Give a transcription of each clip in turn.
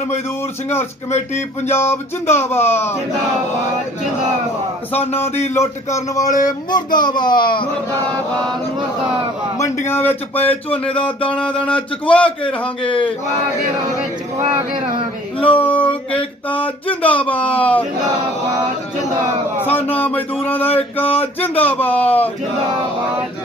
ਕਿਸਾਨ ਮਜ਼ਦੂਰ ਸੰਘਰਸ਼ ਕਮੇਟੀ ਪੰਜਾਬ ਜਿੰਦਾਬਾਦ। ਜਿੰਦਾਬਾਦ ਜਿੰਦਾਬਾਦ। ਕਿਸਾਨਾਂ ਦੀ ਲੁੱਟ ਕਰਨ ਵਾਲੇ ਮੁਰਦਾਬਾਦ। ਮੁਰਦਾਬਾਦ ਮੁਰਦਾਬਾਦ। ਮੰਡੀਆਂ ਵਿੱਚ ਪਏ ਝੋਨੇ ਦਾ ਦਾਣਾ ਦਾਣਾ ਚੁਕਵਾ ਕੇ ਰਹਾਂਗੇ। ਚੁਕਵਾ ਕੇ ਰਹਾਂਗੇ ਚੁਕਵਾ ਕੇ ਰਹਾਂਗੇ। ਲੋਕ ਏਕਤਾ ਜਿੰਦਾਬਾਦ। ਜਿੰਦਾਬਾਦ ਜਿੰਦਾਬਾਦ। ਕਿਸਾਨਾਂ ਮਜ਼ਦੂਰਾਂ ਦਾ ਏਕਾ ਜਿੰਦਾਬਾਦ। ਜਿੰਦਾਬਾਦ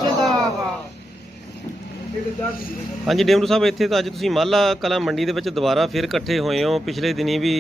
ਜਿੰਦਾਬਾਦ। ਹਾਂਜੀ, ਡੇਮਰੂ ਸਾਹਿਬ, ਇੱਥੇ ਤਾਂ ਅੱਜ ਤੁਸੀਂ ਮਾਲਾ ਕਲਾ ਮੰਡੀ ਦੇ ਵਿੱਚ ਦੁਬਾਰਾ ਫਿਰ ਇਕੱਠੇ ਹੋਏ ਹੋ। ਪਿਛਲੇ ਦਿਨੀ ਵੀ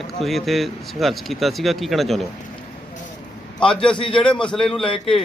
ਇੱਕ ਤੁਸੀਂ ਇੱਥੇ ਸੰਘਰਸ਼ ਕੀਤਾ ਸੀਗਾ। ਕੀ ਕਹਿਣਾ ਚਾਹੁੰਦੇ ਹੋ? ਅੱਜ ਅਸੀਂ ਜਿਹੜੇ ਮਸਲੇ ਨੂੰ ਲੈ ਕੇ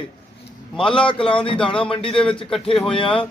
ਮਾਲਾ ਕਲਾਂ ਦੀ ਦਾਣਾ ਮੰਡੀ ਦੇ ਵਿੱਚ ਇਕੱਠੇ ਹੋਏ ਆ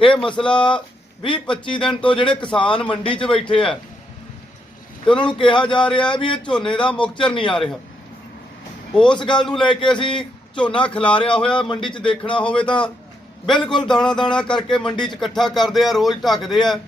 ਇਹ ਮਸਲਾ 20 25 ਦਿਨ ਤੋਂ ਜਿਹੜੇ ਕਿਸਾਨ ਮੰਡੀ 'ਚ ਬੈਠੇ ਆ, ਤੇ ਉਹਨਾਂ ਨੂੰ ਕਿਹਾ ਜਾ ਰਿਹਾ ਵੀ ਇਹ ਝੋਨੇ ਦਾ ਮੁਕਚਰ ਨਹੀਂ ਆ ਰਿਹਾ। ਉਸ ਗੱਲ ਨੂੰ ਲੈ ਕੇ ਅਸੀਂ ਝੋਨਾ ਖਿਲਾਰਿਆ ਹੋਇਆ, ਮੰਡੀ 'ਚ ਦੇਖਣਾ ਹੋਵੇ ਤਾਂ ਬਿਲਕੁਲ ਦਾਣਾ ਦਾਣਾ ਕਰਕੇ ਮੰਡੀ 'ਚ ਇਕੱਠਾ ਕਰਦੇ ਆ, ਰੋਜ਼ ਢੱਕਦੇ ਆ।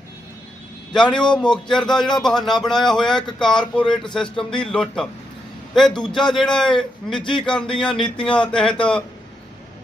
ਜਾਣੀ ਉਹ ਮੋਕਚਰ ਦਾ ਜਿਹੜਾ ਬਹਾਨਾ ਬਣਾਇਆ ਹੋਇਆ, ਇੱਕ ਕਾਰਪੋਰੇਟ ਸਿਸਟਮ ਦੀ ਲੁੱਟ। ਤੇ ਦੂਜਾ ਜਿਹੜਾ ਹੈ ਨਿੱਜੀਕਰਨ ਦੀਆਂ ਨੀਤੀਆਂ ਤਹਿਤ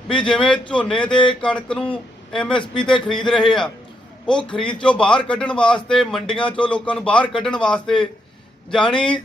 ਵੀ ਜਿਵੇਂ ਝੋਨੇ ਦੇ ਕਣਕ ਨੂੰ ਐਮਐਸਪੀ ਤੇ ਖਰੀਦ ਰਹੇ ਆ, ਉਹ ਖਰੀਦ ਚੋਂ ਬਾਹਰ ਕੱਢਣ ਵਾਸਤੇ, ਮੰਡੀਆਂ ਚੋਂ ਲੋਕਾਂ ਨੂੰ ਬਾਹਰ ਕੱਢਣ ਵਾਸਤੇ ਜਾਣੀ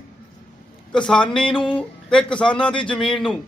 ਕਿਸਾਨੀ ਨੂੰ ਤੇ ਕਿਸਾਨਾਂ ਦੀ ਜ਼ਮੀਨ ਨੂੰ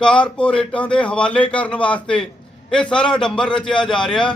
ਕਾਰਪੋਰੇਟਾਂ ਦੇ ਹਵਾਲੇ ਕਰਨ ਵਾਸਤੇ ਇਹ ਸਾਰਾ ਡੰਬਰ ਰਚਿਆ ਜਾ ਰਿਹਾ।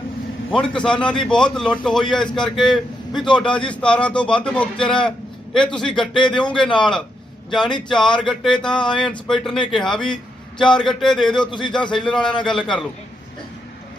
ਹੁਣ ਕਿਸਾਨਾਂ ਦੀ ਬਹੁਤ ਲੁੱਟ ਹੋਈ ਹੈ ਇਸ ਕਰਕੇ ਵੀ ਤੁਹਾਡਾ ਜੀ 17 ਤੋਂ ਵੱਧ ਮੁਕਚਰ ਹੈ। ਇਹ ਤੁਸੀਂ ਗੱਟੇ ਦਿਓਗੇ ਨਾਲ। ਜਾਣੀ ਚਾਰ ਗੱਟੇ ਤਾਂ ਆਏ ਇੰਸਪੈਕਟਰ ਨੇ ਕਿਹਾ ਵੀ ਚਾਰ ਗੱਟੇ ਦੇ ਦਿਓ, ਤੁਸੀਂ ਜਾਂ ਸੈਲਰ ਵਾਲਿਆਂ ਨਾਲ ਗੱਲ ਕਰ ਲਓ।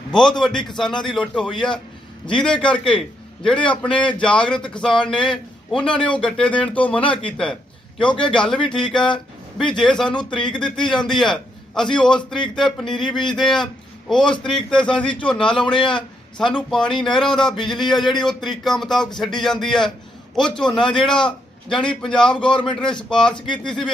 ਬਹੁਤ ਵੱਡੀ ਕਿਸਾਨਾਂ ਦੀ ਲੁੱਟ ਹੋਈ ਆ ਜਿਹਦੇ ਕਰਕੇ ਜਿਹੜੇ ਆਪਣੇ ਜਾਗਰਤ ਕਿਸਾਨ ਨੇ, ਉਹਨਾਂ ਨੇ ਉਹ ਗੱਟੇ ਦੇਣ ਤੋਂ ਮਨਾ ਕੀਤਾ ਕਿਉਂਕਿ ਗੱਲ ਵੀ ਠੀਕ ਹੈ ਵੀ ਜੇ ਸਾਨੂੰ ਤਰੀਕ ਦਿੱਤੀ ਜਾਂਦੀ ਹੈ, ਅਸੀਂ ਉਸ ਤਰੀਕ ਤੇ ਪਨੀਰੀ ਬੀਜਦੇ ਆ ਉਸ ਤਰੀਕ ਤੇ ਅਸੀਂ ਝੋਨਾ ਲਾਉਣੇ ਆ। ਸਾਨੂੰ ਪਾਣੀ ਨਹਿਰਾਂ ਦਾ ਬਿਜਲੀ ਆ ਜਿਹੜੀ, ਉਹ ਤਰੀਕਾਂ ਮੁਤਾਬਕ ਛੱਡੀ ਜਾਂਦੀ ਹੈ ਉਹ ਝੋਨਾ ਜਿਹੜਾ, ਜਾਣੀ ਪੰਜਾਬ ਗਵਰਨਮੈਂਟ ਨੇ ਸਿਫਾਰਿਸ਼ ਕੀਤੀ ਸੀ ਵੀ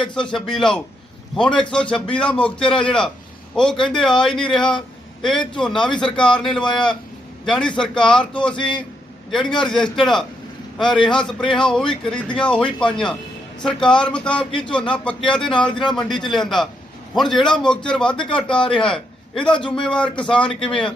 126 ਲਾਓ। ਹੁਣ 126 ਦਾ ਮੁਕਚਰ ਹੈ ਜਿਹੜਾ, ਉਹ ਕਹਿੰਦੇ ਆ ਹੀ ਨਹੀਂ ਰਿਹਾ। ਇਹ ਝੋਨਾ ਵੀ ਸਰਕਾਰ ਨੇ ਲਵਾਇਆ। ਜਾਣੀ ਸਰਕਾਰ ਤੋਂ ਅਸੀਂ ਜਿਹੜੀਆਂ ਰਜਿਸਟਰਡ ਆ ਰੇਹਾਂ, ਸਪਰੇਹਾਂ, ਉਹ ਵੀ ਖਰੀਦੀਆਂ, ਉਹ ਹੀ ਪਾਈਆਂ। ਸਰਕਾਰ ਮੁਤਾਬਕ ਹੀ ਝੋਨਾ ਪੱਕਿਆ ਦੇ ਨਾਲ ਦੀ ਨਾਲ ਮੰਡੀ 'ਚ ਲਿਆਂਦਾ। ਹੁਣ ਜਿਹੜਾ ਮੁਕਚਰ ਵੱਧ ਘਟ ਆ ਰਿਹਾ ਹੈ ਇਹਦਾ ਜ਼ਿੰਮੇਵਾਰ ਕਿਸਾਨ ਕਿਵੇਂ ਆ?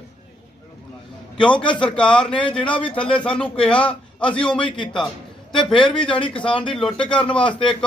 ਕਿਉਂਕਿ ਸਰਕਾਰ ਨੇ ਜਿਹੜਾ ਵੀ ਥੱਲੇ ਸਾਨੂੰ ਕਿਹਾ, ਅਸੀਂ ਉਵੇਂ ਹੀ ਕੀਤਾ। ਤੇ ਫਿਰ ਵੀ ਜਾਣੀ ਕਿਸਾਨ ਦੀ ਲੁੱਟ ਕਰਨ ਵਾਸਤੇ ਇੱਕ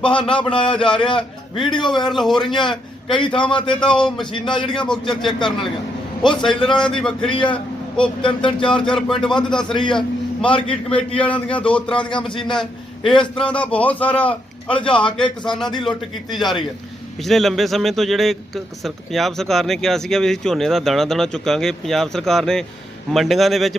ਬਹਾਨਾ ਬਣਾਇਆ ਜਾ ਰਿਹਾ ਵੀਡੀਓ ਵਾਇਰਲ ਹੋ ਰਹੀਆਂ ਕਈ ਥਾਵਾਂ ਤੇ ਤਾਂ ਉਹ ਮਸ਼ੀਨਾਂ ਜਿਹੜੀਆਂ ਮੁਕਚਰ ਚੈੱਕ ਕਰਨ ਵਾਲੀਆਂ। ਉਹ ਸੈਲਰ ਵਾਲਿਆਂ ਦੀ ਵੱਖਰੀ ਹੈ। ਉਹ ਤਿੰਨ ਤਿੰਨ, ਚਾਰ ਚਾਰ ਪੁਆਇੰਟ ਵੱਧ ਦੱਸ ਰਹੀ ਹੈ। ਮਾਰਕੀਟ ਕਮੇਟੀ ਵਾਲਿਆਂ ਦੀਆਂ ਦੋ ਤਰ੍ਹਾਂ ਦੀਆਂ ਮਸ਼ੀਨਾਂ ਇਸ ਤਰ੍ਹਾਂ ਦਾ ਬਹੁਤ ਸਾਰਾ ਅਲਝਾ ਕੇ ਕਿਸਾਨਾਂ ਦੀ ਲੁੱਟ ਕੀਤੀ ਜਾ ਰਹੀ ਹੈ। ਪਿਛਲੇ ਲੰਬੇ ਸਮੇਂ ਤੋਂ ਜਿਹੜੇ ਪੰਜਾਬ ਸਰਕਾਰ ਨੇ ਕਿਹਾ ਸੀਗਾ ਵੀ ਅਸੀਂ ਝੋਨੇ ਦਾ ਦਾਣਾ ਦਾਣਾ ਚੁੱਕਾਂਗੇ। ਪੰਜਾਬ ਸਰਕਾਰ ਨੇ ਮੰਡੀਆਂ ਦੇ ਵਿੱਚ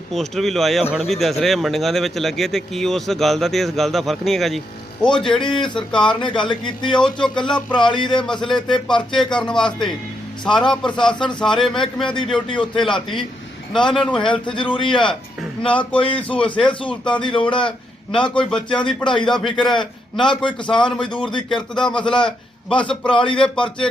ਪੋਸਟਰ ਵੀ ਲਵਾਏ ਆ, ਹੁਣ ਵੀ ਦੱਸ ਰਹੇ ਆ, ਮੰਡੀਆਂ ਦੇ ਵਿੱਚ ਲੱਗੇ ਤੇ ਕੀ ਉਸ ਗੱਲ ਦਾ ਤੇ ਇਸ ਗੱਲ ਦਾ ਫ਼ਰਕ ਨਹੀਂ ਹੈਗਾ ਜੀ? ਉਹ ਜਿਹੜੀ ਸਰਕਾਰ ਨੇ ਗੱਲ ਕੀਤੀ ਹੈ ਉਹ ਚੋਂ ਕੱਲਾ ਪਰਾਲੀ ਦੇ ਮਸਲੇ ਤੇ ਪਰਚੇ ਕਰਨ ਵਾਸਤੇ ਸਾਰਾ ਪ੍ਰਸ਼ਾਸਨ, ਸਾਰੇ ਮਹਿਕਮਿਆਂ ਦੀ ਡਿਊਟੀ ਉੱਥੇ ਲਾਤੀ। ਨਾ ਇਹਨਾਂ ਨੂੰ ਹੈਲਥ ਜ਼ਰੂਰੀ ਹੈ ਨਾ ਕੋਈ ਸਿਹਤ ਸਹੂਲਤਾਂ ਦੀ ਲੋੜ ਹੈ ਨਾ ਕੋਈ ਬੱਚਿਆਂ ਦੀ ਪੜ੍ਹਾਈ ਦਾ ਫਿਕਰ ਹੈ ਨਾ ਕੋਈ ਕਿਸਾਨ ਮਜ਼ਦੂਰ ਦੀ ਕਿਰਤ ਦਾ ਮਸਲਾ ਹੈ ਬਸ ਪਰਾਲੀ ਦੇ ਪਰਚੇ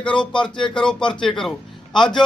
ਕਰੋ ਪਰਚੇ ਕਰੋ ਪਰਚੇ ਕਰੋ। ਅੱਜ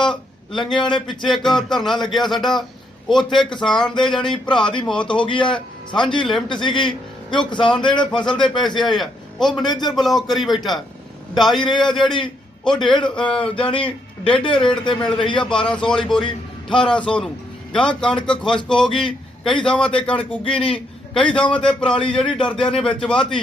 ਲੰਗਿਆਂ ਨੇ ਪਿੱਛੇ ਇੱਕ ਧਰਨਾ ਲੱਗਿਆ ਸਾਡਾ। ਉੱਥੇ ਕਿਸਾਨ ਦੇ ਜਾਨੀ ਭਰਾ ਦੀ ਮੌਤ ਹੋ ਗਈ ਹੈ। ਸਾਂਝੀ ਲਿਮਟ ਸੀਗੀ ਤੇ ਉਹ ਕਿਸਾਨ ਦੇ ਜਿਹੜੇ ਫਸਲ ਦੇ ਪੈਸੇ ਆਏ ਆ ਉਹ ਮੈਨੇਜਰ ਬਲੌਕ ਕਰੀ ਬੈਠਾ ਡਾਈ ਰੇ ਆ ਜਿਹੜੀ ਉਹ ਡੇਢ ਅਹ, ਜਾਣੀ ਡੇਢੇ ਰੇਟ ਤੇ ਮਿਲ ਰਹੀ ਆ 1200 ਵਾਲੀ ਬੋਰੀ 1800 ਨੂੰ। ਗਾਂ ਕਣਕ ਖੁਸ਼ਕ ਹੋ ਗਈ ਕਈ ਥਾਵਾਂ ਤੇ ਕਣਕ ਉੱਗੀ ਨਹੀਂ ਕਈ ਥਾਵਾਂ ਤੇ ਪਰਾਲੀ ਜਿਹੜੀ ਡਰਦਿਆਂ ਨੇ ਵਿੱਚ ਵਾਹਤੀ।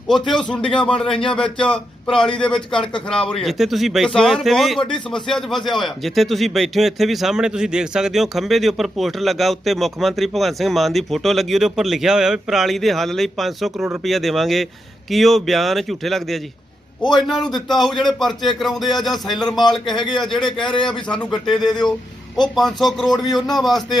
ਉੱਥੇ ਉਹ ਸੁੰਡੀਆਂ ਬਣ ਰਹੀਆਂ ਵਿੱਚ ਪਰਾਲੀ ਦੇ ਵਿੱਚ ਕਣਕ ਖਰਾਬ ਹੋ ਰਹੀ ਹੈ। ਜਿੱਥੇ ਤੁਸੀਂ ਬੈਠੇ ਹੋ ਇੱਥੇ ਬਹੁਤ ਵੀ- ਵੱਡੀ ਸਮੱਸਿਆ 'ਚ ਫਸਿਆ ਹੋਇਆ। ਜਿੱਥੇ ਤੁਸੀਂ ਬੈਠੇ ਹੋ ਇੱਥੇ ਵੀ ਸਾਹਮਣੇ ਤੁਸੀਂ ਦੇਖ ਸਕਦੇ ਹੋ ਖੰਭੇ ਦੇ ਉੱਪਰ ਪੋਸਟਰ ਲੱਗਾ ਉੱਤੇ ਮੁੱਖ ਮੰਤਰੀ ਭਗਵੰਤ ਸਿੰਘ ਮਾਨ ਦੀ ਫੋਟੋ ਲੱਗੀ ਉਹਦੇ ਉੱਪਰ ਲਿਖਿਆ ਹੋਇਆ ਵੀ ਪਰਾਲੀ ਦੇ ਹੱਲ ਲਈ 500 ਕਰੋੜ ਰੁਪਈਆ ਦੇਵਾਂਗੇ। ਕੀ ਉਹ ਬਿਆਨ ਝੂਠੇ ਲੱਗਦੇ ਆ ਜੀ? ਉਹ ਇਹਨਾਂ ਨੂੰ ਦਿੱਤਾ ਹੋਊ ਜਿਹੜੇ ਪਰਚੇ ਕਰਾਉਂਦੇ ਆ ਜਾਂ ਸੈਲਰ ਮਾਲਕ ਹੈਗੇ ਆ ਜਿਹੜੇ ਕਹਿ ਰਹੇ ਆ ਵੀ ਸਾਨੂੰ ਗੱਟੇ ਦੇ ਦਿਓ ਉਹ 500 ਕਰੋੜ ਵੀ ਉਹਨਾਂ ਵਾਸਤੇ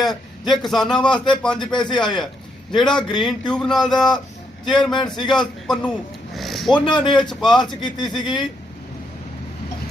ਹੈ ਜੇ ਕਿਸਾਨਾਂ ਵਾਸਤੇ 5 ਪੈਸੇ ਆਏ ਆ। ਜਿਹੜਾ ਗ੍ਰੀਨ ਟਿਊਬਨਲ ਦਾ ਚੇਅਰਮੈਨ ਸੀਗਾ ਪੰਨੂ। ਉਹਨਾਂ ਨੇ ਇਹ ਸਿਫਾਰਿਸ਼ ਕੀਤੀ ਸੀਗੀ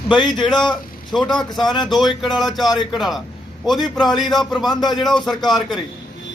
ਬਈ ਜਿਹੜਾ ਛੋਟਾ ਕਿਸਾਨ ਹੈ 2 ਏਕੜ ਵਾਲਾ 4 ਏਕੜ ਵਾਲਾ, ਉਹਦੀ ਪਰਾਲੀ ਦਾ ਪ੍ਰਬੰਧ ਹੈ ਜਿਹੜਾ ਉਹ ਸਰਕਾਰ ਕਰੇ।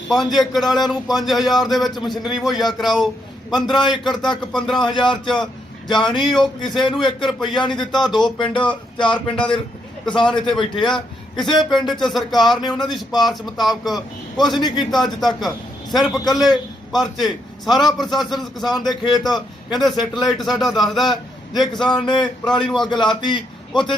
5 ਏਕੜ ਵਾਲਿਆਂ ਨੂੰ 5000 ਦੇ ਵਿੱਚ ਮਸ਼ੀਨਰੀ ਮੁਹੱਈਆ ਕਰਾਓ। 15 ਏਕੜ ਤੱਕ 15000 ਚ ਜਾਣੀ, ਉਹ ਕਿਸੇ ਨੂੰ 1 ਰੁਪਈਆ ਨਹੀਂ ਦਿੱਤਾ। ਦੋ ਪਿੰਡ, ਚਾਰ ਪਿੰਡਾਂ ਦੇ ਕਿਸਾਨ ਇੱਥੇ ਬੈਠੇ ਆ। ਕਿਸੇ ਪਿੰਡ 'ਚ ਸਰਕਾਰ ਨੇ ਉਹਨਾਂ ਦੀ ਸਿਫਾਰਿਸ਼ ਮੁਤਾਬਕ ਕੁਝ ਨਹੀਂ ਕੀਤਾ ਅੱਜ ਤੱਕ। ਸਿਰਫ ਇਕੱਲੇ ਪਰਚੇ। ਸਾਰਾ ਪ੍ਰਸ਼ਾਸਨ ਕਿਸਾਨ ਦੇ ਖੇਤ ਕਹਿੰਦੇ ਸੈਟਲਾਈਟ ਸਾਡਾ ਦੱਸਦਾ ਜੇ ਕਿਸਾਨ ਨੇ ਪਰਾਲੀ ਨੂੰ ਅੱਗ ਲਾਤੀ, ਉੱਥੇ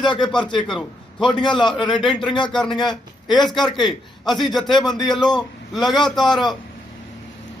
ਜਾ ਕੇ ਪਰਚੇ ਕਰੋ। ਤੁਹਾਡੀਆਂ ਲਾ- ਰੈੱਡ ਐਂਟਰੀਆਂ ਕਰਨੀਆਂ। ਇਸ ਕਰਕੇ ਅਸੀਂ ਜਥੇਬੰਦੀ ਵੱਲੋਂ ਲਗਾਤਾਰ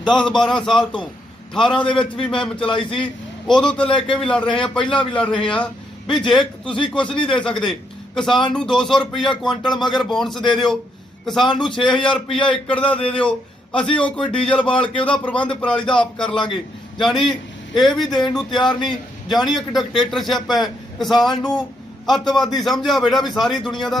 10 12 ਸਾਲ ਤੋਂ 18 ਦੇ ਵਿੱਚ ਵੀ ਮੁਹਿੰਮ ਚਲਾਈ ਸੀ। ਉਦੋਂ ਤੋਂ ਲੈ ਕੇ ਵੀ ਲੜ ਰਹੇ ਆ ਪਹਿਲਾਂ ਵੀ ਲੜ ਰਹੇ ਆ ਵੀ ਜੇ ਤੁਸੀਂ ਕੁਝ ਨਹੀਂ ਦੇ ਸਕਦੇ, ਕਿਸਾਨ ਨੂੰ 200 ਰੁਪਈਆ ਕੁਇੰਟਲ ਮਗਰ ਬੋਨਸ ਦੇ ਦਿਓ, ਕਿਸਾਨ ਨੂੰ 6000 ਰੁਪਈਆ ਏਕੜ ਦਾ ਦੇ ਦਿਓ ਅਸੀਂ ਉਹ ਕੋਈ ਡੀਜ਼ਲ ਬਾਲ ਕੇ ਉਹਦਾ ਪ੍ਰਬੰਧ ਪਰਾਲੀ ਦਾ ਆਪ ਕਰ ਲਾਂਗੇ। ਜਾਨੀ ਇਹ ਵੀ ਦੇਣ ਨੂੰ ਤਿਆਰ ਨਹੀਂ ਜਾਨੀ ਇੱਕ ਡਿਕਟੇਟਰਸ਼ਿਪ ਹੈ। ਕਿਸਾਨ ਨੂੰ ਅੱਤਵਾਦੀ ਸਮਝਿਆ ਬੇੜਾ ਵੀ ਸਾਰੀ ਦੁਨੀਆ ਦਾ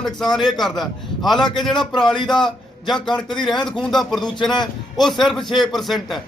ਨੁਕਸਾਨ ਇਹ ਕਰਦਾ ਹਾਲਾਂਕਿ ਜਿਹੜਾ ਪਰਾਲੀ ਦਾ ਜਾਂ ਕਣਕ ਦੀ ਰਹਿੰਦ ਖੂਨ ਦਾ ਪ੍ਰਦੂਸ਼ਣ ਹੈ, ਉਹ ਸਿਰਫ 6% ਹੈ।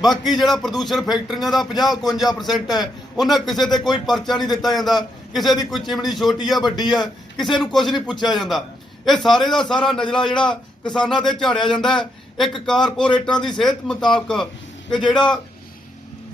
ਬਾਕੀ ਜਿਹੜਾ ਪ੍ਰਦੂਸ਼ਣ ਫੈਕਟਰੀਆਂ ਦਾ 50-51% ਹੈ, ਉਹਨਾਂ ਕਿਸੇ ਤੇ ਕੋਈ ਪਰਚਾ ਨਹੀਂ ਦਿੱਤਾ ਜਾਂਦਾ। ਕਿਸੇ ਦੀ ਕੋਈ ਚਿਮਣੀ ਛੋਟੀ ਆ, ਵੱਡੀ ਆ, ਕਿਸੇ ਨੂੰ ਕੁਝ ਨਹੀਂ ਪੁੱਛਿਆ ਜਾਂਦਾ। ਇਹ ਸਾਰੇ ਦਾ ਸਾਰਾ ਨਜ਼ਲਾ ਜਿਹੜਾ ਕਿਸਾਨਾਂ ਤੇ ਝਾੜਿਆ ਜਾਂਦਾ ਹੈ। ਇੱਕ ਕਾਰਪੋਰੇਟਾਂ ਦੀ ਸਿਹਤ ਮੁਤਾਬਕ ਕਿ ਜਿਹੜਾ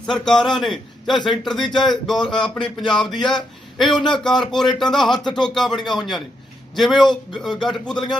ਸਰਕਾਰਾਂ ਨੇ, ਚਾਹੇ ਸੈਂਟਰ ਦੀ, ਚਾਹੇ ਗੌਰ- ਆਪਣੀ ਪੰਜਾਬ ਦੀ ਹੈ, ਇਹ ਉਹਨਾਂ ਕਾਰਪੋਰੇਟਾਂ ਦਾ ਹੱਥ ਠੋਕਾ ਬਣੀਆਂ ਹੋਈਆਂ ਨੇ। ਜਿਵੇਂ ਉਹ ਗ-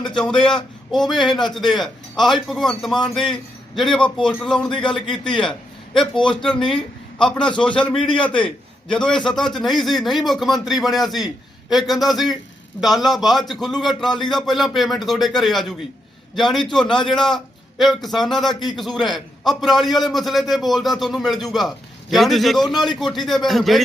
ਨਚਾਉਂਦੇ ਆ, ਉਵੇਂ ਇਹ ਨੱਚਦੇ ਆ। ਆਹੀ ਭਗਵੰਤ ਮਾਨ ਦੀ ਜਿਹੜੀ ਆਪਾਂ ਪੋਸਟਰ ਲਾਉਣ ਦੀ ਗੱਲ ਕੀਤੀ ਹੈ, ਇਹ ਪੋਸਟਰ ਨਹੀਂ, ਆਪਣਾ ਸੋਸ਼ਲ ਮੀਡੀਆ ਤੇ ਜਦੋਂ ਇਹ ਸੱਤਾ 'ਚ ਨਹੀਂ ਸੀ, ਨਹੀਂ ਮੁੱਖ ਮੰਤਰੀ ਬਣਿਆ ਸੀ, ਇਹ ਕਹਿੰਦਾ ਸੀ ਡਾਲਾ ਬਾਅਦ 'ਚ ਖੁੱਲੂਗਾ ਟਰਾਲੀ ਦਾ ਪਹਿਲਾਂ ਪੇਮੈਂਟ ਤੁਹਾਡੇ ਘਰੇ ਆ ਜੂਗੀ ਜਾਣੀ ਝੋਨਾ ਜਿਹੜਾ ਇਹ ਕਿਸਾਨਾਂ ਦਾ ਕੀ ਕਸੂਰ ਹੈ? ਆ ਪਰਾਲੀ ਵਾਲੇ ਮਸਲੇ ਤੇ ਬੋਲਦਾ ਤੁਹਾਨੂੰ ਮਿਲ ਜੂਗਾ ਤੁਸੀਂ- ਜਦੋਂ ਉਹਨਾਂ ਵਾਲੀ ਕੋਠੀ ਤੇ ਬਹਿ- ਜਿਹੜੀ।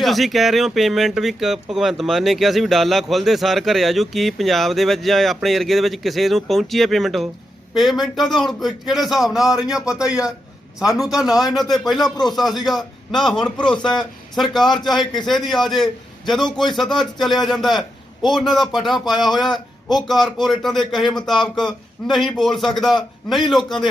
ਤੁਸੀਂ ਕਹਿ ਰਹੇ ਹੋ ਪੇਮੈਂਟ ਵੀ ਭਗਵੰਤ ਮਾਨ ਨੇ ਕਿਹਾ ਸੀ ਵੀ ਡਾਲਾ ਖੁੱਲਦੇ ਸਾਰ ਘਰੇ ਆਜੂ ਕੀ ਪੰਜਾਬ ਦੇ ਵਿੱਚ ਜਾਂ ਆਪਣੇ ਏਰੀਏ ਦੇ ਵਿੱਚ ਕਿਸੇ ਨੂੰ ਪਹੁੰਚੀ ਹੈ ਪੇਮੈਂਟ ਉਹ? ਪੇਮੈਂਟਾਂ ਤਾਂ ਹੁਣ ਕਿਹੜੇ ਹਿਸਾਬ ਨਾਲ ਆ ਰਹੀਆਂ ਪਤਾ ਹੀ ਹੈ ਸਾਨੂੰ ਤਾਂ ਨਾ ਇਹਨਾਂ ਤੇ ਪਹਿਲਾਂ ਭਰੋਸਾ ਸੀਗਾ ਨਾ ਹੁਣ ਭਰੋਸਾ ਹੈ। ਸਰਕਾਰ ਚਾਹੇ ਕਿਸੇ ਦੀ ਆ ਜੇ ਜਦੋਂ ਕੋਈ ਸੱਤਾ 'ਚ ਚਲਿਆ ਜਾਂਦਾ ਹੈ ਉਹ ਉਹਨਾਂ ਦਾ ਪਟਾ ਪਾਇਆ ਹੋਇਆ ਉਹ ਕਾਰਪੋਰੇਟਾਂ ਦੇ ਕਹੇ ਮੁਤਾਬਕ ਨਹੀਂ ਬੋਲ ਸਕਦਾ, ਨਹੀਂ ਲੋਕਾਂ ਦੇ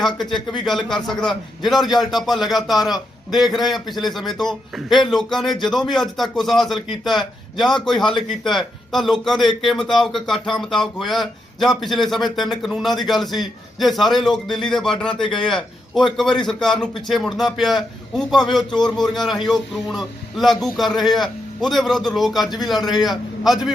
ਹੱਕ 'ਚ ਇੱਕ ਵੀ ਗੱਲ ਕਰ ਸਕਦਾ। ਜਿਹੜਾ ਰਿਜ਼ਲਟ ਆਪਾਂ ਲਗਾਤਾਰ ਦੇਖ ਰਹੇ ਹਾਂ ਪਿਛਲੇ ਸਮੇਂ ਤੋਂ, ਇਹ ਲੋਕਾਂ ਨੇ ਜਦੋਂ ਵੀ ਅੱਜ ਤੱਕ ਕੁਝ ਹਾਸਲ ਕੀਤਾ ਜਾਂ ਕੋਈ ਹੱਲ ਕੀਤਾ ਤਾਂ ਲੋਕਾਂ ਦੇ ਏਕੇ ਮੁਤਾਬਕ, ਇਕੱਠਾਂ ਮੁਤਾਬਕ ਹੋਇਆ ਜਾਂ ਪਿਛਲੇ ਸਮੇਂ ਤਿੰਨ ਕਾਨੂੰਨਾਂ ਦੀ ਗੱਲ ਸੀ, ਜੇ ਸਾਰੇ ਲੋਕ ਦਿੱਲੀ ਦੇ ਬਾਰਡਰਾਂ ਤੇ ਗਏ ਆ ਉਹ ਇੱਕ ਵਾਰੀ ਸਰਕਾਰ ਨੂੰ ਪਿੱਛੇ ਮੁੜਨਾ ਪਿਆ ਉਹ ਭਾਵੇਂ ਉਹ ਚੋਰ ਮੋਰੀਆਂ ਰਾਹੀਂ ਉਹ ਕਾਨੂੰਨ ਲਾਗੂ ਕਰ ਰਹੇ ਆ ਉਹਦੇ ਵਿਰੁੱਧ ਲੋਕ ਅੱਜ ਵੀ ਲੜ ਰਹੇ ਆ ਅੱਜ ਵੀ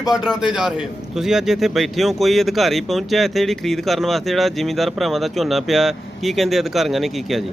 ਬਾਰਡਰਾਂ ਤੇ ਜਾ ਰਹੇ ਆ। ਤੁਸੀਂ ਅੱਜ ਇੱਥੇ ਬੈਠੇ ਹੋ ਕੋਈ ਅਧਿਕਾਰੀ ਪਹੁੰਚਿਆ ਇੱਥੇ ਜਿਹੜੀ ਖਰੀਦ ਕਰਨ ਵਾਸਤੇ ਜਿਹੜਾ ਜ਼ਿਮੀਂਦਾਰ ਭਰਾਵਾਂ ਦਾ ਝੋਨਾ ਪਿਆ? ਕੀ ਕਹਿੰਦੇ ਅਧਿਕਾਰੀਆਂ ਨੇ ਕੀ ਕਿਹਾ ਜੀ?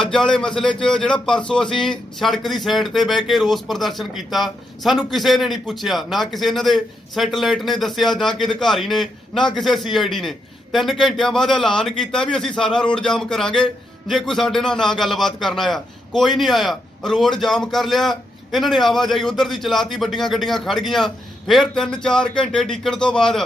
ਅੱਜ ਵਾਲੇ ਮਸਲੇ 'ਚ ਜਿਹੜਾ ਪਰਸੋਂ ਅਸੀਂ ਸੜਕ ਦੀ ਸਾਈਡ ਤੇ ਬਹਿ ਕੇ ਰੋਸ ਪ੍ਰਦਰਸ਼ਨ ਕੀਤਾ ਸਾਨੂੰ ਕਿਸੇ ਨੇ ਨਹੀਂ ਪੁੱਛਿਆ ਨਾ ਕਿਸੇ ਇਹਨਾਂ ਦੇ ਸੈਟੇਲਾਈਟ ਨੇ ਦੱਸਿਆ ਨਾ ਕਿ ਅਧਿਕਾਰੀ ਨੇ ਨਾ ਕਿਸੇ ਸੀਆਈਡੀ ਨੇ। ਤਿੰਨ ਘੰਟਿਆਂ ਬਾਅਦ ਐਲਾਨ ਕੀਤਾ ਵੀ ਅਸੀਂ ਸਾਰਾ ਰੋਡ ਜਾਮ ਕਰਾਂਗੇ ਜੇ ਕੋਈ ਸਾਡੇ ਨਾਲ ਨਾ ਗੱਲਬਾਤ ਕਰਨ ਆਇਆ। ਕੋਈ ਨਹੀਂ ਆਇਆ ਰੋਡ ਜਾਮ ਕਰ ਲਿਆ ਇਹਨਾਂ ਨੇ ਆਵਾਜਾਈ ਉਧਰ ਦੀ ਚਲਾਤੀ ਵੱਡੀਆਂ ਗੱਡੀਆਂ ਖੜ ਗਈਆਂ। ਫਿਰ 3-4 ਘੰਟੇ ਡੀਕਣ ਤੋਂ ਬਾਅਦ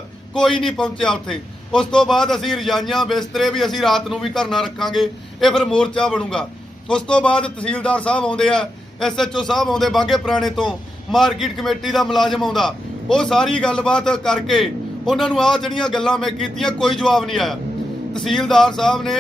ਕੋਈ ਨਹੀਂ ਪਹੁੰਚਿਆ ਉੱਥੇ। ਉਸ ਤੋਂ ਬਾਅਦ ਅਸੀਂ ਰਜਾਈਆਂ ਬਿਸਤਰੇ ਵੀ ਅਸੀਂ ਰਾਤ ਨੂੰ ਵੀ ਧਰਨਾ ਰੱਖਾਂਗੇ। ਇਹ ਫਿਰ ਮੋਰਚਾ ਬਣੂਗਾ। ਉਸ ਤੋਂ ਬਾਅਦ ਤਹਿਸੀਲਦਾਰ ਸਾਹਿਬ ਆਉਂਦੇ ਆ ਐਸਐਚਓ ਸਾਹਿਬ ਆਉਂਦੇ ਬਾਗੇ ਪੁਰਾਣੇ ਤੋਂ, ਮਾਰਕੀਟ ਕਮੇਟੀ ਦਾ ਮੁਲਾਜ਼ਮ ਆਉਂਦਾ। ਉਹ ਸਾਰੀ ਗੱਲਬਾਤ ਕਰਕੇ ਉਹਨਾਂ ਨੂੰ ਆਹ ਜਿਹੜੀਆਂ ਗੱਲਾਂ ਮੈਂ ਕੀਤੀਆਂ, ਕੋਈ ਜਵਾਬ ਨਹੀਂ ਆਇਆ। ਤਹਿਸੀਲਦਾਰ ਸਾਹਿਬ ਨੇ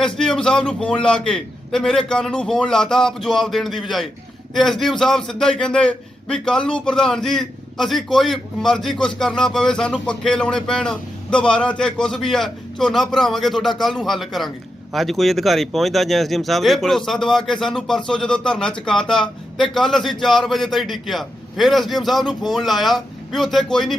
ਐਸਡੀਐਮ ਸਾਹਿਬ ਨੂੰ ਫੋਨ ਲਾ ਕੇ ਤੇ ਮੇਰੇ ਕੰਨ ਨੂੰ ਫੋਨ ਲਾਤਾ ਆਪ ਜਵਾਬ ਦੇਣ ਦੀ ਬਜਾਏ। ਤੇ ਐਸਡੀਐਮ ਸਾਹਿਬ ਸਿੱਧਾ ਹੀ ਕਹਿੰਦੇ ਵੀ ਕੱਲ ਨੂੰ ਪ੍ਰਧਾਨ ਜੀ ਅਸੀਂ ਕੋਈ ਮਰਜ਼ੀ ਕੁਝ ਕਰਨਾ ਪਵੇ ਸਾਨੂੰ ਪੱਖੇ ਲਾਉਣੇ ਪੈਣ ਦੁਬਾਰਾ ਚਾਹੇ ਕੁਝ ਵੀ ਹੈ ਝੋਨਾ ਭਰਾਵਾਂਗੇ ਤੁਹਾਡਾ ਕੱਲ ਨੂੰ ਹੱਲ ਕਰਾਂਗੇ। ਅੱਜ ਕੋਈ ਅਧਿਕਾਰੀ ਪਹੁੰਚਦਾ ਜਾਂ ਐਸਡੀਐਮ ਸਾਹਿਬ ਦੇ ਇਹ ਕੋਲ? ਭਰੋਸਾ ਦਵਾ ਕੇ ਸਾਨੂੰ ਪਰਸੋਂ ਜਦੋਂ ਧਰਨਾ ਚੁਕਾਤਾ ਤੇ ਕੱਲ ਅਸੀਂ 4 ਵਜੇ ਤਾਈਂ ਡਿੱਕਿਆ। ਫਿਰ ਐਸਡੀਐਮ ਸਾਹਿਬ ਨੂੰ ਫੋਨ ਲਾਇਆ ਵੀ ਉੱਥੇ ਕੋਈ ਨਹੀਂ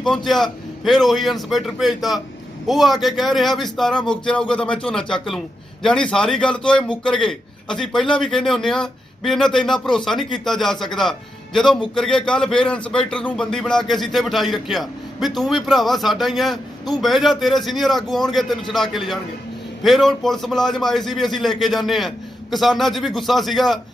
ਪਹੁੰਚਿਆ ਫਿਰ ਉਹੀ ਇੰਸਪੈਕਟਰ ਭੇਜਤਾ। ਉਹ ਆ ਕੇ ਕਹਿ ਰਿਹਾ ਵੀ 17 ਮੁਕਚਰ ਆਊਗਾ ਤਾਂ ਮੈਂ ਝੋਨਾ ਚੱਕ ਲੂੰ ਜਾਨੀ ਸਾਰੀ ਗੱਲ ਤੋਂ ਇਹ ਮੁੱਕਰ ਗਏ। ਅਸੀਂ ਪਹਿਲਾਂ ਵੀ ਕਹਿੰਦੇ ਹੁੰਨੇ ਆ ਵੀ ਇਹਨਾਂ ਤੇ ਇੰਨਾ ਭਰੋਸਾ ਨਹੀਂ ਕੀਤਾ ਜਾ ਸਕਦਾ। ਜਦੋਂ ਮੁੱਕਰ ਗਏ ਕੱਲ ਫਿਰ ਇੰਸਪੈਕਟਰ ਨੂੰ ਬੰਦੀ ਬਣਾ ਕੇ ਅਸੀਂ ਇੱਥੇ ਬਿਠਾਈ ਰੱਖਿਆ। ਵੀ ਤੂੰ ਵੀ ਭਰਾਵਾ ਸਾਡਾ ਹੀ ਐ, ਤੂੰ ਬਹਿ ਜਾ, ਤੇਰੇ ਸੀਨੀਅਰ ਆਗੂ ਆਉਣਗੇ, ਤੈਨੂੰ ਛਡਾ ਕੇ ਲੈ ਜਾਣਗੇ ਫਿਰ ਉਹ ਪੁਲਿਸ ਮੁਲਾਜ਼ਮ ਆਏ ਸੀ ਵੀ ਅਸੀਂ ਲੈ ਕੇ ਜਾਂਦੇ ਆ। ਕਿਸਾਨਾਂ 'ਚ ਵੀ ਗੁੱਸਾ ਸੀਗਾ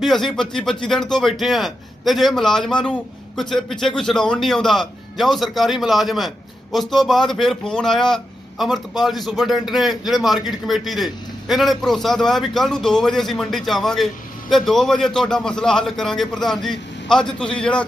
ਵੀ ਅਸੀਂ 25 25 ਦਿਨ ਤੋਂ ਬੈਠੇ ਆ ਤੇ ਜੇ ਮੁਲਾਜ਼ਮਾਂ ਨੂੰ ਕੁਛ ਪਿੱਛੇ ਕੋਈ ਛਡਾਉਣ ਨਹੀਂ ਆਉਂਦਾ ਜਾਂ ਉਹ ਸਰਕਾਰੀ ਮੁਲਾਜ਼ਮ ਹੈ ਉਸ ਤੋਂ ਬਾਅਦ ਫਿਰ ਫੋਨ ਆਇਆ ਅਮਰਤਪਾਲ ਜੀ ਸੁਪਰਡੈਂਟ ਨੇ ਜਿਹੜੇ ਮਾਰਕੀਟ ਕਮੇਟੀ ਦੇ। ਇਹਨਾਂ ਨੇ ਭਰੋਸਾ ਦਵਾਇਆ ਵੀ ਕੱਲ ਨੂੰ 2 ਵਜੇ ਅਸੀਂ ਮੰਡੀ 'ਚ ਆਵਾਂਗੇ। ਤੇ 2 ਵਜੇ ਤੁਹਾਡਾ ਮਸਲਾ ਹੱਲ ਕਰਾਂਗੇ ਪ੍ਰਧਾਨ ਜੀ। ਅੱਜ ਤੁਸੀਂ ਜਿਹੜਾ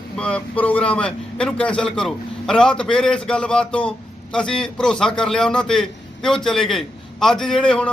ਪ੍ਰੋਗਰਾਮ ਹੈ, ਇਹਨੂੰ ਕੈਨਸਲ ਕਰੋ। ਰਾਤ ਫਿਰ ਇਸ ਗੱਲਬਾਤ ਤੋਂ ਅਸੀਂ ਭਰੋਸਾ ਕਰ ਲਿਆ ਉਹਨਾਂ ਤੇ ਤੇ ਉਹ ਚਲੇ ਗਏ। ਅੱਜ ਜਿਹੜੇ ਹੁਣ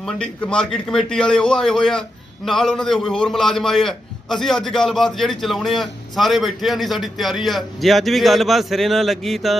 ਮੰਡੀ, ਮਾਰਕੀਟ ਕਮੇਟੀ ਵਾਲੇ ਉਹ ਆਏ ਹੋਏ ਆ। ਨਾਲ ਉਹਨਾਂ ਦੇ ਹੋਰ ਮੁਲਾਜ਼ਮ ਆਏ ਆ। ਅਸੀਂ ਅੱਜ ਗੱਲਬਾਤ ਜਿਹੜੀ ਚਲਾਉਣੇ ਆ ਸਾਰੇ ਬੈਠੇ ਆ ਨਹੀਂ ਸਾਡੀ ਤਿਆਰੀ ਆ ਜੇ ਅੱਜ ਵੀ ਗੱਲਬਾਤ ਸਿਰੇ ਨਾਲ ਲੱਗੀ ਤਾਂ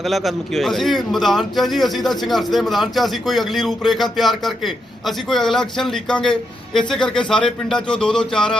ਅਗਲਾ ਕਦਮ ਕੀ ਹੋਏਗਾ? ਅਸੀਂ ਮੈਦਾਨ 'ਚ ਆ ਜੀ ਅਸੀਂ ਤਾਂ ਸੰਘਰਸ਼ ਦੇ ਮੈਦਾਨ 'ਚ ਆ, ਅਸੀਂ ਕੋਈ ਅਗਲੀ ਰੂਪਰੇਖਾ ਤਿਆਰ ਕਰਕੇ ਅਸੀਂ ਕੋਈ ਅਗਲਾ ਐਕਸ਼ਨ ਲੀਕਾਂਗੇ ਇਸੇ ਕਰਕੇ ਸਾਰੇ ਪਿੰਡਾਂ 'ਚੋਂ ਦੋ ਦੋ ਚਾਰ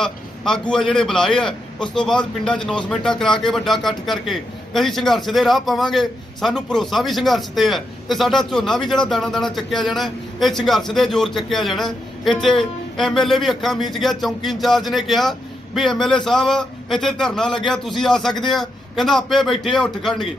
ਆਗੂ ਆ ਜਿਹੜੇ ਬੁਲਾਏ ਆ ਉਸ ਤੋਂ ਬਾਅਦ ਪਿੰਡਾਂ 'ਚ ਅਨਾਉਂਸਮੈਂਟਾਂ ਕਰਾ ਕੇ ਵੱਡਾ ਇਕੱਠ ਕਰਕੇ ਅਸੀਂ ਸੰਘਰਸ਼ ਦੇ ਰਾਹ ਪਾਵਾਂਗੇ ਸਾਨੂੰ ਭਰੋਸਾ ਵੀ ਸੰਘਰਸ਼ ਤੇ ਹੈ ਤੇ ਸਾਡਾ ਝੋਨਾ ਵੀ ਜਿਹੜਾ ਦਾਣਾ ਦਾਣਾ ਚੱਕਿਆ ਜਾਣਾ ਹੈ, ਇਹ ਸੰਘਰਸ਼ ਦੇ ਜ਼ੋਰ ਚੱਕਿਆ ਜਾਣਾ ਹੈ। ਇੱਥੇ ਐਮਐਲਏ ਵੀ ਅੱਖਾਂ ਮੀਚ ਗਿਆ ਚੌਂਕੀ ਇੰਚਾਰਜ ਨੇ ਕਿਹਾ ਵੀ ਐਮਐਲਏ ਸਾਹਿਬ, ਇੱਥੇ ਧਰਨਾ ਲੱਗਿਆ, ਤੁਸੀਂ ਆ ਸਕਦੇ ਆ। ਕਹਿੰਦਾ ਆਪੇ ਬੈਠੇ ਆ, ਉੱਠ ਖੜਨਗੇ।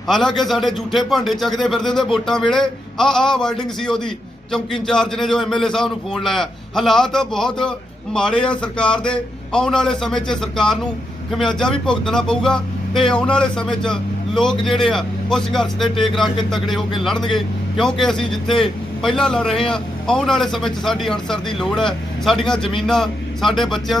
ਹਾਲਾਂਕਿ ਸਾਡੇ ਝੂਠੇ ਭਾਂਡੇ ਚੱਕਦੇ ਫਿਰਦੇ ਹੁੰਦੇ ਵੋਟਾਂ ਵੇਲੇ। ਆ ਆ ਵਰਡਿੰਗ ਸੀ ਉਹਦੀ, ਚੌਂਕੀ ਇੰਚਾਰਜ ਨੇ ਜੋ ਐਮਐਲਏ ਸਾਹਿਬ ਨੂੰ ਫੋਨ ਲਾਇਆ। ਹਾਲਾਤ ਬਹੁਤ ਮਾੜੇ ਆ ਸਰਕਾਰ ਦੇ। ਆਉਣ ਵਾਲੇ ਸਮੇਂ 'ਚ ਸਰਕਾਰ ਨੂੰ ਖਮਿਆਜਾ ਵੀ ਭੁਗਤਣਾ ਪਊਗਾ ਤੇ ਆਉਣ ਵਾਲੇ ਸਮੇਂ 'ਚ ਲੋਕ ਜਿਹੜੇ ਆ, ਉਹ ਸੰਘਰਸ਼ ਦੇ ਟੇਕ ਰੱਖ ਕੇ ਤਕੜੇ ਹੋ ਕੇ ਲੜਨਗੇ। ਕਿਉਂਕਿ ਅਸੀਂ ਜਿੱਥੇ ਪਹਿਲਾਂ ਲੜ ਰਹੇ ਆ ਆਉਣ ਵਾਲੇ ਸਮੇਂ 'ਚ ਸਾਡੀ ਅਨਸਰ ਦੀ ਲੋੜ ਹੈ। ਸਾਡੀਆਂ ਜ਼ਮੀਨਾਂ, ਸਾਡੇ ਬੱਚਿਆਂ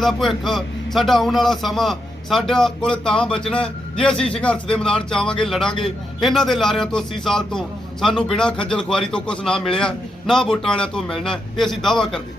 ਦਾ ਭਵਿੱਖ, ਸਾਡਾ ਆਉਣ ਵਾਲਾ ਸਮਾਂ, ਸਾਡਾ ਕੋਲ ਤਾਂ ਬਚਣਾ ਜੇ ਅਸੀਂ ਸੰਘਰਸ਼ ਦੇ ਮੈਦਾਨ ਚ ਆਵਾਂਗੇ, ਲੜਾਂਗੇ, ਇਹਨਾਂ ਦੇ ਲਾਰਿਆਂ ਤੋਂ 80 ਸਾਲ ਤੋਂ ਸਾਨੂੰ ਬਿਨਾਂ ਖੱਜਲ ਖੁਆਰੀ ਤੋਂ ਕੁਝ ਨਾ ਮਿਲਿਆ, ਨਾ ਵੋਟਾਂ ਵਾਲਿਆਂ ਤੋਂ ਮਿਲਣਾ ਇਹ ਅਸੀਂ ਦਾਵਾ ਕਰਦੇ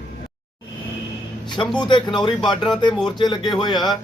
ਸ਼ੰਭੂ ਤੇ ਖਨੌਰੀ ਬਾਰਡਰਾਂ ਤੇ ਮੋਰਚੇ ਲੱਗੇ ਹੋਏ ਆ।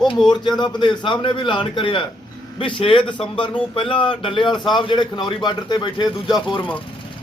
ਉਹ ਮੋਰਚਿਆਂ ਦਾ ਪੰਦੇਰ ਸਾਹਿਬ ਨੇ ਵੀ ਐਲਾਨ ਕਰਿਆ ਵੀ 6 ਦਸੰਬਰ ਨੂੰ ਪਹਿਲਾਂ ਡੱਲੇਵਾਲ ਸਾਹਿਬ ਜਿਹੜੇ ਖਨੌਰੀ ਬਾਰਡਰ ਤੇ ਬੈਠੇ ਦੂਜਾ ਫੋਰਮ,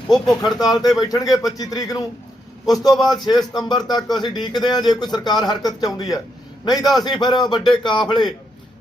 ਉਹ ਭੁੱਖ ਹੜਤਾਲ ਤੇ ਬੈਠਣਗੇ 25 ਤਰੀਕ ਨੂੰ। ਉਸ ਤੋਂ ਬਾਅਦ 6 ਸਤੰਬਰ ਤੱਕ ਅਸੀਂ ਡੀਕਦੇ ਹਾਂ ਜੇ ਕੋਈ ਸਰਕਾਰ ਹਰਕਤ ਚ ਆਉਂਦੀ ਹੈ। ਨਹੀਂ ਤਾਂ ਅਸੀਂ ਫਿਰ ਵੱਡੇ ਕਾਫਲੇ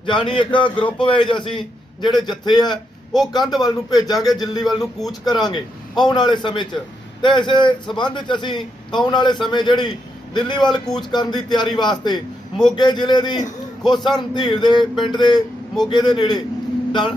ਜਾਨੀ ਇੱਕ ਗਰੁੱਪ ਵੇਜ ਅਸੀਂ ਜਿਹੜੇ ਜੱਥੇ ਆ, ਉਹ ਕੰਧ ਵੱਲ ਨੂੰ ਭੇਜਾਂਗੇ, ਦਿੱਲੀ ਵੱਲ ਨੂੰ ਕੂਚ ਕਰਾਂਗੇ ਆਉਣ ਵਾਲੇ ਸਮੇਂ 'ਚ। ਤੇ ਇਸੇ ਸਬੰਧ 'ਚ ਅਸੀਂ ਆਉਣ ਵਾਲੇ ਸਮੇਂ ਜਿਹੜੀ ਦਿੱਲੀ ਵੱਲ ਕੂਚ ਕਰਨ ਦੀ ਤਿਆਰੀ ਵਾਸਤੇ ਮੋਗੇ ਜ਼ਿਲ੍ਹੇ ਦੀ ਖੋਸਣ ਧੀਰ ਦੇ ਪਿੰਡ ਦੇ ਮੋਗੇ ਦੇ ਨੇੜੇ।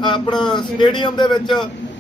ਆਪਣਾ ਸਟੇਡੀਅਮ ਦੇ ਵਿੱਚ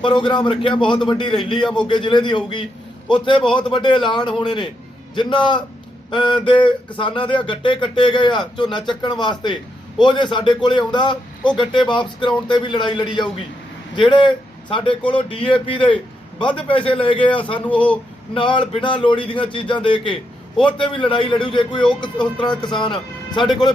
ਪ੍ਰੋਗਰਾਮ ਰੱਖਿਆ। ਬਹੁਤ ਵੱਡੀ ਰੈਲੀ ਆ, ਮੋਗੇ ਜ਼ਿਲ੍ਹੇ ਦੀ ਹੋਊਗੀ। ਉੱਥੇ ਬਹੁਤ ਵੱਡੇ ਐਲਾਨ ਹੋਣੇ ਨੇ। ਜਿਨ੍ਹਾਂ ਦੇ ਕਿਸਾਨਾਂ ਦੇ ਗੱਟੇ ਕੱਟੇ ਗਏ ਆ, ਝੋਨਾ ਚੱਕਣ ਵਾਸਤੇ, ਉਹ ਜੇ ਸਾਡੇ ਕੋਲੇ ਆਉਂਦਾ, ਉਹ ਗੱਟੇ ਵਾਪਸ ਕਰਾਉਣ ਤੇ ਵੀ ਲੜਾਈ ਲੜੀ ਜਾਊਗੀ। ਜਿਹੜੇ ਸਾਡੇ ਕੋਲੋਂ ਡੀਏਪੀ ਦੇ ਵੱਧ ਪੈਸੇ ਲੈ ਗਏ ਆ, ਸਾਨੂੰ ਉਹ ਨਾਲ ਬਿਨਾਂ ਲੋੜੀ ਦੀਆਂ ਚੀਜ਼ਾਂ ਦੇ ਕੇ ਉਹ ਤੇ ਵੀ ਲੜਾਈ ਲੜੂ ਜੇ ਕੋਈ ਉਹ ਉਸ ਤਰ੍ਹਾਂ ਕਿਸਾਨ ਸਾਡੇ ਕੋਲੇ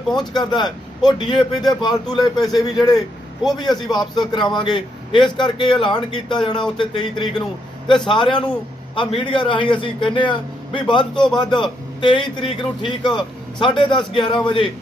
ਪਹੁੰਚ ਕਰਦਾ ਹੈ, ਉਹ ਡੀਏਪੀ ਦੇ ਫालतू ਲਏ ਪੈਸੇ ਵੀ ਜਿਹੜੇ ਉਹ ਵੀ ਅਸੀਂ ਵਾਪਸ ਕਰਾਵਾਂਗੇ। ਇਸ ਕਰਕੇ ਐਲਾਨ ਕੀਤਾ ਜਾਣਾ ਉੱਥੇ 23 ਤਰੀਕ ਨੂੰ। ਤੇ ਸਾਰਿਆਂ ਨੂੰ ਆ ਮੀਡੀਆ ਰਾਹੀਂ ਅਸੀਂ ਕਹਿੰਦੇ ਆ ਵੀ ਵੱਧ ਤੋਂ ਵੱਧ 23 ਤਰੀਕ ਨੂੰ ਠੀਕ 10:30 11 ਵਜੇ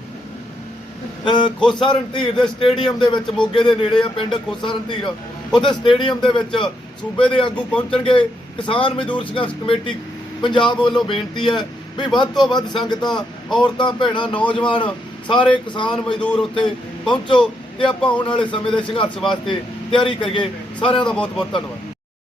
ਖੋਸਾ ਰਣਧੀਰ ਦੇ ਸਟੇਡੀਅਮ ਦੇ ਵਿੱਚ ਮੋਗੇ ਦੇ ਨੇੜੇ ਆ ਪਿੰਡ ਖੋਸਾ ਰਣਧੀਰ ਉੱਥੇ ਸਟੇਡੀਅਮ ਦੇ ਵਿੱਚ ਸੂਬੇ ਦੇ ਆਗੂ ਪਹੁੰਚਣਗੇ। ਕਿਸਾਨ ਮਜ਼ਦੂਰ ਸੰਘਰਸ਼ ਕਮੇਟੀ ਪੰਜਾਬ ਵੱਲੋਂ ਬੇਨਤੀ ਹੈ ਵੀ ਵੱਧ ਤੋਂ ਵੱਧ ਸੰਗਤਾਂ, ਔਰਤਾਂ, ਭੈਣਾਂ, ਨੌਜਵਾਨ, ਸਾਰੇ ਕਿਸਾਨ ਮਜ਼ਦੂਰ ਉੱਥੇ ਪਹੁੰਚੋ ਤੇ ਆਪਾਂ ਆਉਣ ਵਾਲੇ ਸਮੇਂ ਦੇ ਸੰਘਰਸ਼ ਵਾਸਤੇ ਤਿਆਰੀ ਕਰੀਏ। ਸਾਰਿਆਂ ਦਾ ਬਹੁਤ ਬਹੁਤ ਧੰਨਵਾਦ।